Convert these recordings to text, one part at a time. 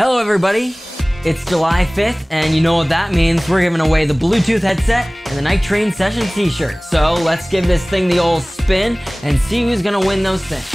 Hello, everybody. It's July 5th, and you know what that means. We're giving away the Bluetooth headset and the Night Train Session t shirt. So let's give this thing the old spin and see who's gonna win those things.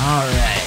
Alright.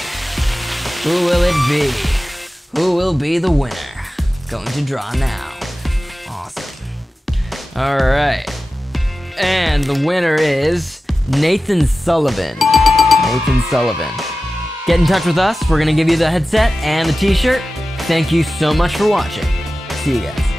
Who will it be? Who will be the winner? Going to draw now. Awesome. Alright. And the winner is Nathan Sullivan. Nathan Sullivan. Get in touch with us. We're going to give you the headset and the t shirt. Thank you so much for watching. See you guys.